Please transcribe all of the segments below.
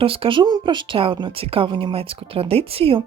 Розкажу вам про ще одну цікаву німецьку традицію,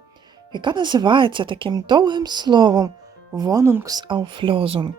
яка називається таким довгим словом Wohnungsauflösung.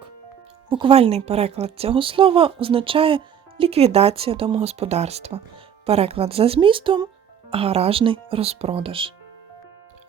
Буквальний переклад цього слова означає ліквідація домогосподарства. Переклад за змістом гаражний розпродаж.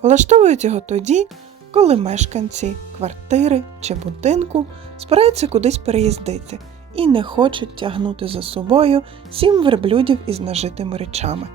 Влаштовують його тоді, коли мешканці квартири чи будинку збираються кудись переїздити і не хочуть тягнути за собою сім верблюдів із нажитими речами.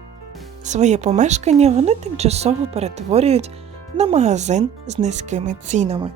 Своє помешкання вони тимчасово перетворюють на магазин з низькими цінами.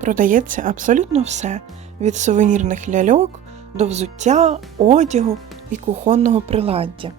Продається абсолютно все від сувенірних ляльок до взуття, одягу і кухонного приладдя.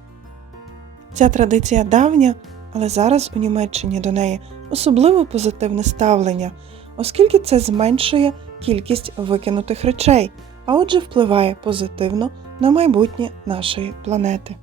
Ця традиція давня, але зараз у Німеччині до неї особливо позитивне ставлення, оскільки це зменшує кількість викинутих речей, а отже впливає позитивно на майбутнє нашої планети.